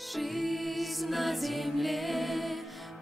Жизнь на земле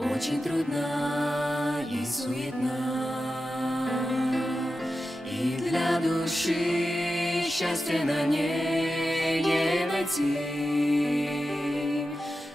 очень трудна и суетна, И для души счастья на ней не найти.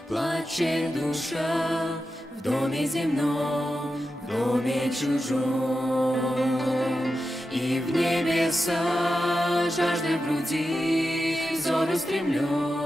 Плачет душа в доме земном, в доме чужом, И в небеса жажды в груди взор устремлен.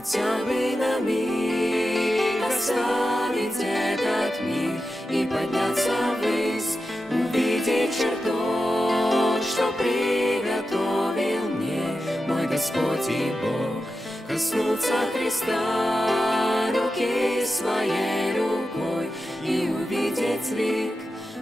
Хотя бы на миг оставить этот мир И подняться ввысь, увидеть чертог, Что приготовил мне мой Господь и Бог. Коснуться Христа руки своей рукой И увидеть лик,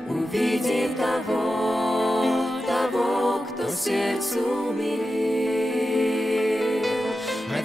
увидеть того, того, кто сердцу мил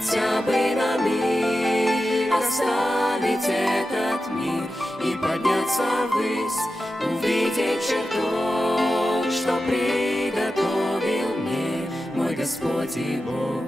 хотя бы на миг оставить этот мир и подняться ввысь, увидеть чертог, что приготовил мне мой Господь и Бог,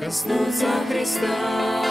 коснуться Христа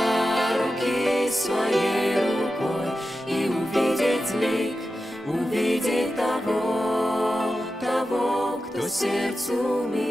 руки своей рукой и увидеть лик, увидеть того, того, кто сердцу мил.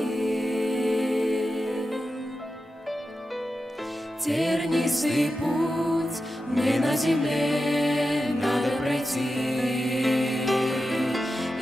Тернистый путь мне на земле надо пройти.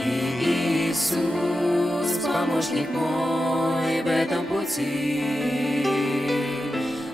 И Иисус, помощник мой в этом пути,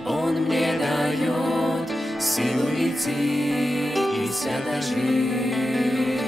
Он мне дает силу идти и свято жить.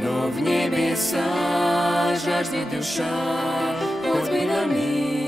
Но в небеса жаждет душа, хоть бы на миг,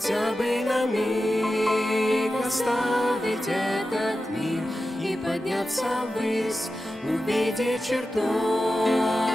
Хотя бы на миг оставить этот мир И подняться ввысь, увидеть чертог,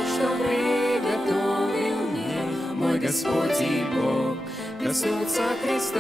Что приготовил мне мой Господь и Бог. Коснуться Христа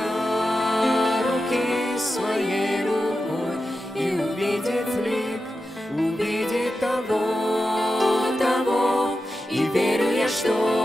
руки своей рукой И увидеть лик, увидеть того, того, И верю я, что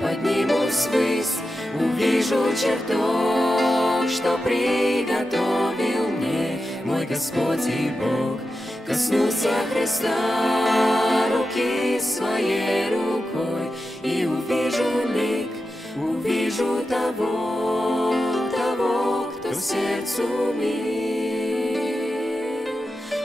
поднимусь ввысь, увижу чертог, Что приготовил мне мой Господь и Бог. Коснуться Христа руки своей рукой И увижу лик, увижу того, того, кто сердцу мил.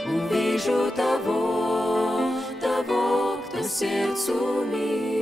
Увижу того, того, кто сердцу мил.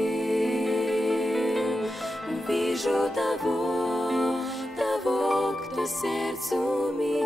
Увижу того, того, кто сердцу мил.